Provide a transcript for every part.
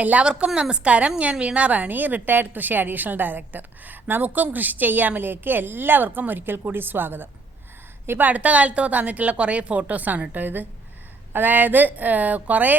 എല്ലാവർക്കും നമസ്കാരം. ഞാൻ വീണ റാണി റിട്ടയർഡ് കൃഷി അഡീഷണൽ ഡയറക്ടർ നമുക്കും കൃഷി ചെയ്യാമിലേക്ക് എല്ലാവർക്കും ഒരിക്കൽ കൂടി സ്വാഗതം. ഇപ്പോൾ അടുത്ത കാലത്ത് തന്നിട്ടുള്ള കുറേ ഫോട്ടോസാണ് കേട്ടോ ഇത്. അതായത് കുറേ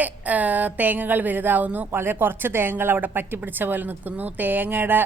തേങ്ങകൾ വലുതാവുന്നു. വളരെ കുറച്ച് തേങ്ങകൾ അവിടെ പറ്റിപ്പിടിച്ച പോലെ നിൽക്കുന്നു. തേങ്ങയുടെ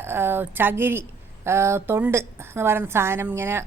ചകിരി തൊണ്ട് എന്ന് പറയുന്ന സാധനം ഇങ്ങനെ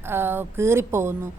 കീറിപ്പോകുന്നു.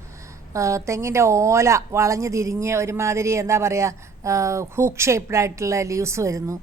തെങ്ങിന്റെ ഓല വളഞ്ഞു തിരിഞ്ഞ് ഒരുമാതിരി എന്താ പറയുക ഹൂക്ക് ഷേപ്ഡ് ആയിട്ടുള്ള ലീവ്സ് വരുന്നു.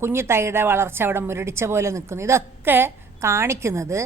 കുഞ്ഞു തൈയുടെ വളർച്ച അവിടെ മുരടിച്ച പോലെ നിൽക്കുന്നു. ഇതൊക്കെ കാണിക്കുന്നത്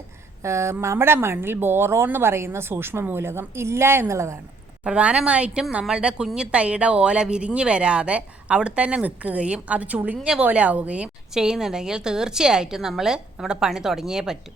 നമ്മുടെ മണ്ണിൽ ബോറോൺ എന്ന് പറയുന്ന സൂക്ഷ്മ മൂലകം ഇല്ല എന്നുള്ളതാണ്. പ്രധാനമായിട്ടും നമ്മളുടെ കുഞ്ഞു തൈയുടെ ഓല വിരിഞ്ഞു വരാതെ അവിടെ തന്നെ നിൽക്കുകയും അത് ചുളിഞ്ഞ പോലെ ആവുകയും ചെയ്യുന്നുണ്ടെങ്കിൽ തീർച്ചയായിട്ടും നമ്മൾ നമ്മുടെ പണി തുടങ്ങിയേ പറ്റൂ.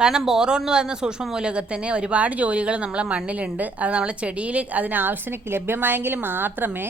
കാരണം ബോറോൺ എന്ന് പറയുന്ന സൂക്ഷ്മ മൂലകത്തിന് ഒരുപാട് ജോലികൾ നമ്മളെ മണ്ണിലുണ്ട്. അത് നമ്മളെ ചെടിയിൽ അതിനാവശ്യത്തിന് ലഭ്യമായെങ്കിൽ മാത്രമേ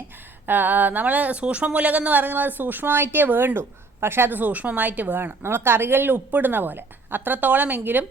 നമ്മൾ സൂക്ഷ്മമൂലകം എന്ന് പറയുന്നത് സൂക്ഷ്മമായിട്ടേ വേണ്ടു. പക്ഷേ അത് സൂക്ഷ്മമായിട്ട് വേണം. നമ്മൾ കറികളിൽ ഉപ്പിടുന്ന പോലെ. അത്രത്തോളമെങ്കിലും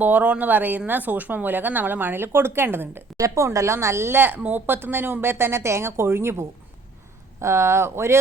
ബോറോ എന്ന് പറയുന്ന സൂക്ഷ്മമൂലകം നമ്മൾ മണ്ണിൽ കൊടുക്കേണ്ടതുണ്ട്. ചിലപ്പോൾ ഉണ്ടല്ലോ നല്ല മൂപ്പത്തുന്നതിന് മുമ്പേ തന്നെ തേങ്ങ കൊഴിഞ്ഞു പോകും ഒരു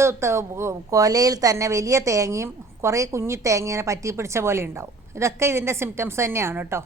കൊലയിൽ തന്നെ വലിയ തേങ്ങയും കുറേ കുഞ്ഞി തേങ്ങയെ പറ്റി പിടിച്ച പോലെ ഉണ്ടാവും. ഇതൊക്കെ ഇതിന്റെ സിംറ്റംസ് തന്നെയാണ് കേട്ടോ.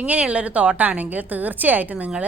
ഇങ്ങനെയുള്ളൊരു തോട്ടാണെങ്കിൽ തീർച്ചയായിട്ടും നിങ്ങൾ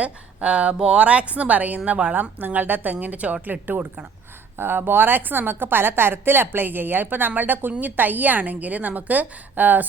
ബോറാക്സ് എന്ന് പറയുന്ന വളം നിങ്ങളുടെ തെങ്ങിന്റെ ചോട്ടിൽ ഇട്ട് കൊടുക്കണം. ബോറാക്സ് നമുക്ക് പല തരത്തിൽ അപ്ലൈ ചെയ്യാം. ഇപ്പോൾ നമ്മളുടെ കുഞ്ഞ് തൈയാണെങ്കിൽ നമുക്ക്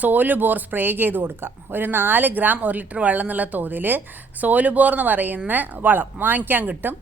സോലുബോർ സ്പ്രേ ചെയ്ത് കൊടുക്കാം. ഒരു നാല് ഗ്രാം ഒരു ലിറ്റർ വെള്ളം എന്നുള്ള തോതിൽ സോലുബോർ എന്ന് പറയുന്ന വളം വാങ്ങിക്കാൻ കിട്ടും.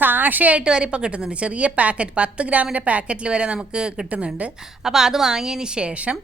സാഷയായിട്ട് വരെ ഇപ്പോൾ കിട്ടുന്നുണ്ട്. ചെറിയ പാക്കറ്റ് പത്ത് ഗ്രാമിന്റെ പാക്കറ്റിൽ വരെ നമുക്ക് കിട്ടുന്നുണ്ട്. അപ്പോൾ അത് വാങ്ങിയതിന് ശേഷം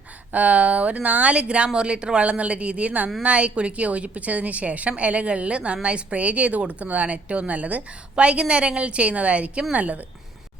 ഒരു നാല് ഗ്രാം ഒരു ലിറ്റർ വെള്ളം എന്നുള്ള രീതിയിൽ നന്നായി കുലുക്കി യോജിപ്പിച്ചതിന് ശേഷം ഇലകളിൽ നന്നായി സ്പ്രേ ചെയ്ത് കൊടുക്കുന്നതാണ് ഏറ്റവും നല്ലത്. വൈകുന്നേരങ്ങളിൽ ചെയ്യുന്നതായിരിക്കും നല്ലത്.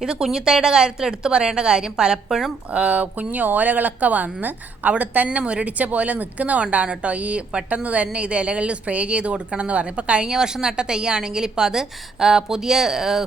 ഇത് കുഞ്ഞിത്തൈയുടെ കാര്യത്തിൽ എടുത്തു പറയേണ്ട കാര്യം പലപ്പോഴും കുഞ്ഞു ഓലകളൊക്കെ വന്ന് അവിടെ തന്നെ മുരടിച്ച പോലെ നിൽക്കുന്നതുകൊണ്ടാണ് കേട്ടോ. ഈ പെട്ടെന്ന് തന്നെ ഇത് ഇലകളിൽ സ്പ്രേ ചെയ്ത് കൊടുക്കണം എന്ന് പറഞ്ഞു. ഇപ്പോൾ കഴിഞ്ഞ വർഷം നട്ട തെയ്യാണെങ്കിൽ ഇപ്പോൾ അത് പുതിയ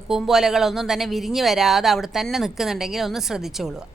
കൂമ്പോലകളൊന്നും തന്നെ വിരിഞ്ഞ് വരാതെ അവിടെ തന്നെ നിൽക്കുന്നുണ്ടെങ്കിൽ ഒന്ന് ശ്രദ്ധിച്ചോളുക.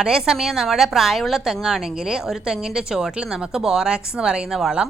അതേസമയം നമ്മുടെ പ്രായമുള്ള തെങ്ങാണെങ്കിൽ ഒരു തെങ്ങിന്റെ ചുവട്ടിൽ നമുക്ക് ബോറാക്സ് എന്ന് പറയുന്ന വളം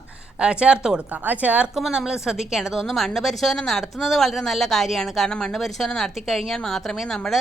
ചേർത്ത് കൊടുക്കാം. അത് ചേർക്കുമ്പോൾ നമ്മൾ ശ്രദ്ധിക്കേണ്ടത് ഒന്ന് മണ്ണ് പരിശോധന നടത്തുന്നത് വളരെ നല്ല കാര്യമാണ്. കാരണം മണ്ണ് പരിശോധന നടത്തി കഴിഞ്ഞാൽ മാത്രമേ നമ്മുടെ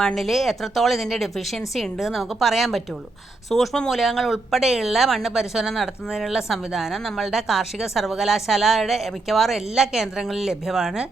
മണ്ണിൽ എത്രത്തോളം ഇതിന്റെ ഡെഫിഷ്യൻസി ഉണ്ട് എന്ന് നമുക്ക് പറയാൻ പറ്റുള്ളൂ. സൂക്ഷ്മ മൂലകങ്ങൾ ഉൾപ്പെടെയുള്ള മണ്ണ് പരിശോധന നടത്തുന്നതിനുള്ള സംവിധാനം നമ്മളുടെ കാർഷിക സർവകലാശാലയുടെ മിക്കവാറും എല്ലാ കേന്ദ്രങ്ങളിലും ലഭ്യമാണ്.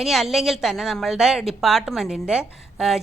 ഇനി അല്ലെങ്കിൽ തന്നെ നമ്മളുടെ ഡിപ്പാർട്ട്മെന്റിന്റെ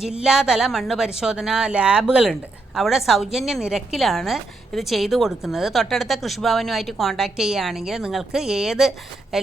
ജില്ലാതല മണ്ണ് പരിശോധന ലാബുകളുണ്ട്. അവിടെ സൗജന്യ നിരക്കിലാണ് ഇത് ചെയ്തു കൊടുക്കുന്നത്. തൊട്ടടുത്ത കൃഷിഭവനുമായിട്ട് കോൺടാക്റ്റ് ചെയ്യുകയാണെങ്കിൽ നിങ്ങൾക്ക് ഏത്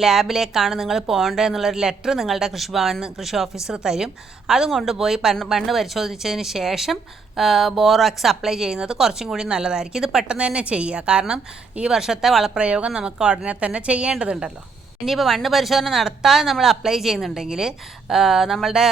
ലാബിലേക്കാണ് നിങ്ങൾ പോകേണ്ടത് എന്നുള്ളൊരു ലെറ്റർ നിങ്ങളുടെ കൃഷിഭവൻ കൃഷി ഓഫീസർ തരും. അതും കൊണ്ടുപോയി മണ്ണ് പരിശോധിച്ചതിന് ശേഷം ബോറോക്സ് അപ്ലൈ ചെയ്യുന്നത് കുറച്ചും കൂടി നല്ലതായിരിക്കും. ഇത് പെട്ടെന്ന് തന്നെ ചെയ്യുക. കാരണം ഈ വർഷത്തെ വളപ്രയോഗം നമുക്ക് ഉടനെ തന്നെ ചെയ്യേണ്ടതുണ്ടല്ലോ. ഇനിയിപ്പോൾ മണ്ണ് പരിശോധന നടത്താൻ നമ്മൾ അപ്ലൈ ചെയ്യുന്നുണ്ടെങ്കിൽ നമ്മളുടെ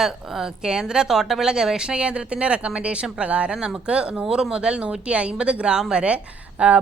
കേന്ദ്ര തോട്ടവിള ഗവേഷണ കേന്ദ്രത്തിന്റെ റെക്കമെൻഡേഷൻ പ്രകാരം നമുക്ക് നൂറ് മുതൽ നൂറ്റി അമ്പത് ഗ്രാം വരെ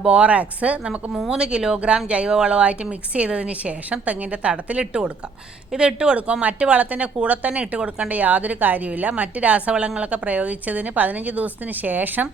ബോറാക്സ് നമുക്ക് മൂന്ന് കിലോഗ്രാം ജൈവവളമായിട്ട് മിക്സ് ചെയ്തതിന് ശേഷം തെങ്ങിന്റെ തടത്തിൽ ഇട്ട് കൊടുക്കാം. ഇത് ഇട്ട് കൊടുക്കുമ്പോൾ മറ്റ് വളത്തിന്റെ കൂടെ തന്നെ ഇട്ട് കൊടുക്കേണ്ട യാതൊരു കാര്യമില്ല മറ്റ് രാസവളങ്ങളൊക്കെ പ്രയോഗിച്ചതിന് പതിനഞ്ച് ദിവസത്തിന് ശേഷം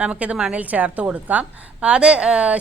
നമുക്കിത് മണ്ണിൽ ചേർത്ത് കൊടുക്കാം. അത്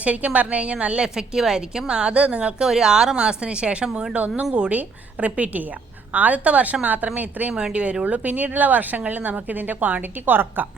ശരിക്കും പറഞ്ഞു കഴിഞ്ഞാൽ നല്ല എഫക്റ്റീവ് ആയിരിക്കും. അത് നിങ്ങൾക്ക് ഒരു ആറ് മാസത്തിന് ശേഷം വീണ്ടും ഒന്നും കൂടി റിപ്പീറ്റ് ചെയ്യാം. ആദ്യത്തെ വർഷം മാത്രമേ ഇത്രയും വേണ്ടി വരുള്ളൂ. പിന്നീടുള്ള വർഷങ്ങളിൽ നമുക്കിതിന്റെ ക്വാണ്ടിറ്റി കുറക്കാം.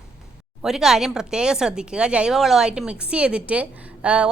ഒരു കാര്യം പ്രത്യേകം ശ്രദ്ധിക്കുക. ജൈവവളമായിട്ട് മിക്സ് ചെയ്തിട്ട്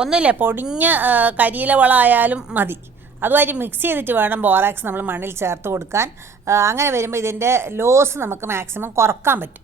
ഒന്നുമില്ല പൊടിഞ്ഞ കരിയില വളമായാലും മതി. അതുമായിട്ട് മിക്സ് ചെയ്തിട്ട് വേണം ബോറാക്സ് നമ്മൾ മണ്ണിൽ ചേർത്ത് കൊടുക്കാൻ. അങ്ങനെ വരുമ്പോൾ ഇതിന്റെ ലോസ് നമുക്ക് മാക്സിമം കുറയ്ക്കാൻ പറ്റും.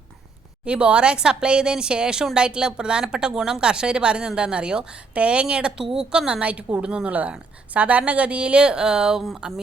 ഈ ബോറാക്സ് അപ്ലൈ ചെയ്തതിന് ശേഷം ഉണ്ടായിട്ടുള്ള പ്രധാനപ്പെട്ട ഗുണം കർഷകർ പറയുന്നത് എന്താണെന്നറിയോ? തേങ്ങയുടെ തൂക്കം നന്നായിട്ട് കൂടുന്നു എന്നുള്ളതാണ്. സാധാരണഗതിയിൽ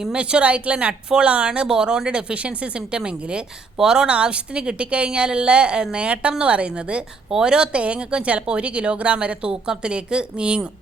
ഇമ്മച്ചുവർ ആയിട്ടുള്ള നട്ട്ഫോൾ ആണ് ബോറോണിന്റെ ഡെഫിഷ്യൻസി സിംറ്റം എങ്കിൽ ബോറോൺ ആവശ്യത്തിന് കിട്ടിക്കഴിഞ്ഞാലുള്ള നേട്ടം എന്ന് പറയുന്നത് ഓരോ തേങ്ങക്കും ചിലപ്പോൾ ഒരു കിലോഗ്രാം വരെ തൂക്കത്തിലേക്ക് നീങ്ങും.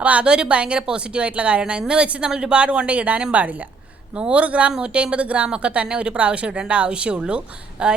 അപ്പോൾ അതൊരു ഭയങ്കര പോസിറ്റീവായിട്ടുള്ള കാര്യമാണ്. ഇന്ന് വെച്ച് നമ്മൾ ഒരുപാട് കൊണ്ട് ഇടാനും പാടില്ല. നൂറ് ഗ്രാം നൂറ്റമ്പത് ഗ്രാം ഒക്കെ തന്നെ ഒരു പ്രാവശ്യം ഇടേണ്ട ആവശ്യമുള്ളൂ.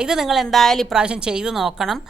ഇത് നിങ്ങൾ എന്തായാലും ഇപ്രാവശ്യം ചെയ്ത് നോക്കണം.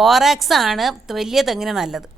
ബോറാക്സ് ആണ് വലിയ തെങ്ങിന് നല്ലത്.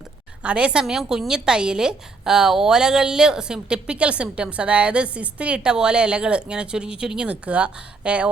അതേസമയം കുഞ്ഞിത്തൈയിൽ ഓലകളിൽ സിം ടിപ്പിക്കൽ സിംറ്റംസ് അതായത് ഇസ്തിരി ഇട്ട പോലെ ഇലകൾ ഇങ്ങനെ ചുരുങ്ങി ചുരുങ്ങി നിൽക്കുക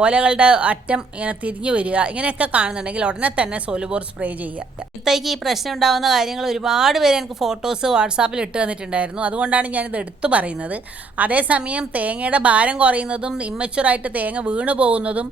ഓലകളുടെ അറ്റം ഇങ്ങനെ തിരിഞ്ഞു വരിക ഇങ്ങനെയൊക്കെ കാണുന്നുണ്ടെങ്കിൽ ഉടനെ തന്നെ സോലുബോർ സ്പ്രേ ചെയ്യുക. കുഞ്ഞിത്തൈക്ക് ഈ പ്രശ്നം ഉണ്ടാകുന്ന കാര്യങ്ങൾ ഒരുപാട് പേര് എനിക്ക് ഫോട്ടോസ് വാട്സാപ്പിൽ ഇട്ട് തന്നിട്ടുണ്ടായിരുന്നു. അതുകൊണ്ടാണ് ഞാനിത് എടുത്തു പറയുന്നത്. അതേസമയം തേങ്ങയുടെ ഭാരം കുറയുന്നതും ഇമ്മച്ചുറായിട്ട് തേങ്ങ വീണു പോകുന്നതും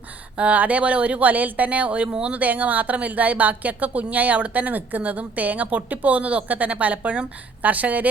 അതേപോലെ ഒരു കൊലയിൽ തന്നെ ഒരു മൂന്ന് തേങ്ങ മാത്രം വലുതായി ബാക്കിയൊക്കെ കുഞ്ഞായി അവിടെ തന്നെ നിൽക്കുന്നതും തേങ്ങ പൊട്ടിപ്പോകുന്നതും ഒക്കെ തന്നെ പലപ്പോഴും കർഷകർ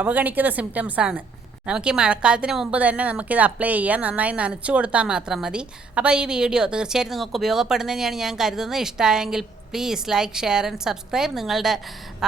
അവഗണിക്കുന്ന സിംറ്റംസ് ആണ്. നമുക്ക് ഈ മഴക്കാലത്തിന് മുമ്പ് തന്നെ നമുക്കിത് അപ്ലൈ ചെയ്യാം. നന്നായി നനച്ചു കൊടുത്താൽ മാത്രം മതി. അപ്പോൾ ഈ വീഡിയോ തീർച്ചയായിട്ടും നിങ്ങൾക്ക് ഉപയോഗപ്പെടുന്നതിനാണ് ഞാൻ കരുതുന്നത്. ഇഷ്ടമായെങ്കിൽ please like share and subscribe നിങ്ങളുടെ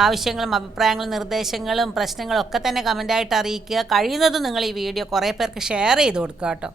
ആവശ്യങ്ങളും അഭിപ്രായങ്ങളും നിർദ്ദേശങ്ങളും പ്രശ്നങ്ങളും ഒക്കെ തന്നെ കമന്റായിട്ട് അറിയിക്കുക. കഴിയുന്നതും നിങ്ങൾ ഈ വീഡിയോ കുറേ പേർക്ക് ഷെയർ ചെയ്ത് കൊടുക്കുക കേട്ടോ.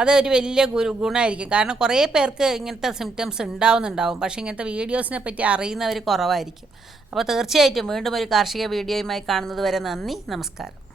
അത് ഒരു വലിയ ഗുരു ഗുണമായിരിക്കും കാരണം കുറേ പേർക്ക് ഇങ്ങനത്തെ സിംറ്റംസ് ഉണ്ടാവുന്നുണ്ടാവും. പക്ഷേ ഇങ്ങനത്തെ വീഡിയോസിനെ പറ്റി അറിയുന്നവർ കുറവായിരിക്കും. അപ്പോൾ തീർച്ചയായിട്ടും വീണ്ടും ഒരു കാർഷിക വീഡിയോയുമായി കാണുന്നത് വരെ നന്ദി നമസ്കാരം.